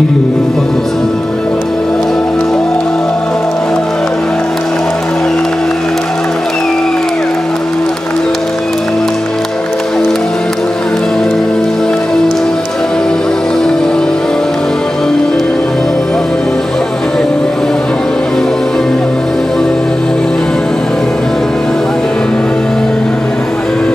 aquilo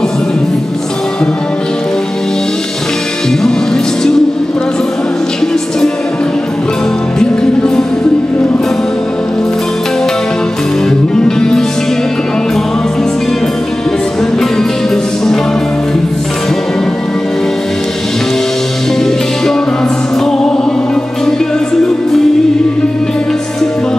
Wilson.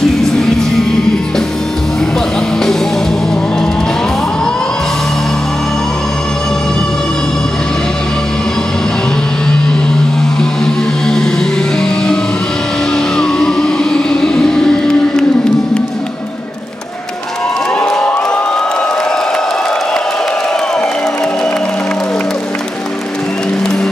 жизнь летит под окном.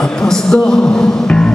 Apostle